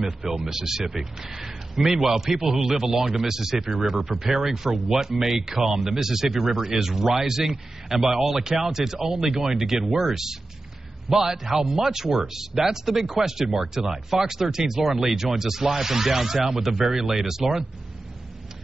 Smithville, Mississippi. Meanwhile, people who live along the Mississippi River preparing for what may come. The Mississippi River is rising, and by all accounts, it's only going to get worse. But how much worse? That's the big question mark tonight. Fox 13's Lauren Lee joins us live from downtown with the very latest. Lauren?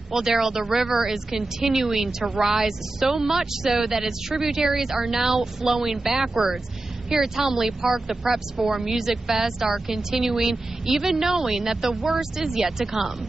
Well, Daryl, the river is continuing to rise so much so that its tributaries are now flowing backwards. Here at Tom Lee Park, the preps for Music Fest are continuing, even knowing that the worst is yet to come.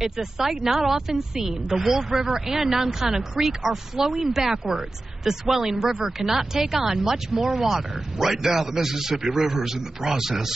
It's a sight not often seen. The Wolf River and Nonconnah Creek are flowing backwards. The swelling river cannot take on much more water. Right now, the Mississippi River is in the process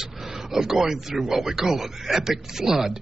of going through what we call an epic flood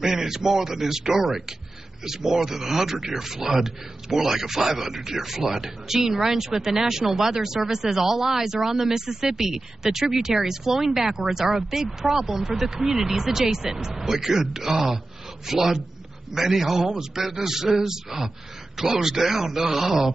meaning it's more than historic. It's more than a 100 year flood. It's more like a 500 year flood. Gene Wrench with the National Weather Service says all eyes are on the Mississippi. The tributaries flowing backwards are a big problem for the communities adjacent. We could uh, flood many homes, businesses, uh, close down uh,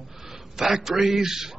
factories,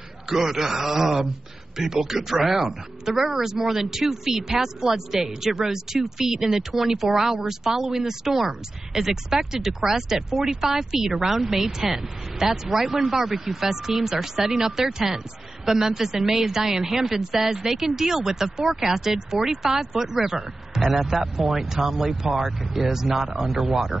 could um, people could drown. The river is more than two feet past flood stage. It rose two feet in the 24 hours following the storms. Is expected to crest at 45 feet around May 10th. That's right when Barbecue Fest teams are setting up their tents. But Memphis in May's Diane Hampton says they can deal with the forecasted 45 foot river. And at that point, Tom Lee Park is not underwater.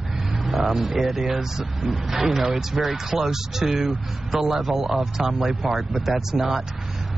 Um, it is, you know, it's very close to the level of Tom Lee Park, but that's not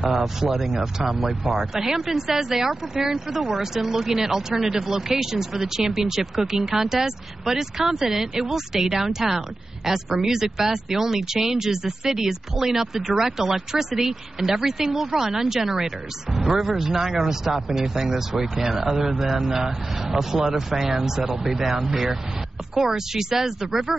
uh, flooding of Tom Lee Park. But Hampton says they are preparing for the worst and looking at alternative locations for the championship cooking contest, but is confident it will stay downtown. As for Music Fest, the only change is the city is pulling up the direct electricity and everything will run on generators. The river is not going to stop anything this weekend other than uh, a flood of fans that'll be down here. Of course, she says the river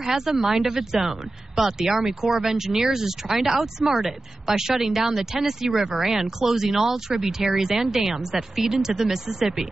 has a mind of its own, but the Army Corps of Engineers is trying to outsmart it by shutting down the Tennessee River and closing all tributaries and dams that feed into the Mississippi.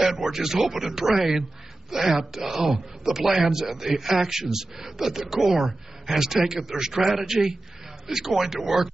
And we're just hoping and praying that uh, the plans and the actions that the Corps has taken, their strategy, is going to work.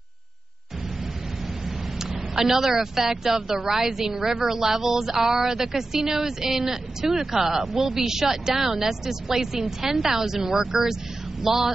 Another effect of the rising river levels are the casinos in Tunica will be shut down. That's displacing 10,000 workers.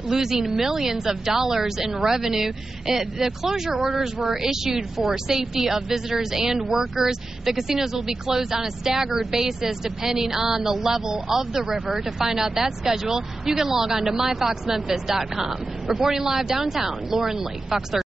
losing millions of dollars in revenue. Uh, the closure orders were issued for safety of visitors and workers. The casinos will be closed on a staggered basis depending on the level of the river. To find out that schedule, you can log on to myfoxmemphis.com. Reporting live downtown, Lauren Lee, Fox 13.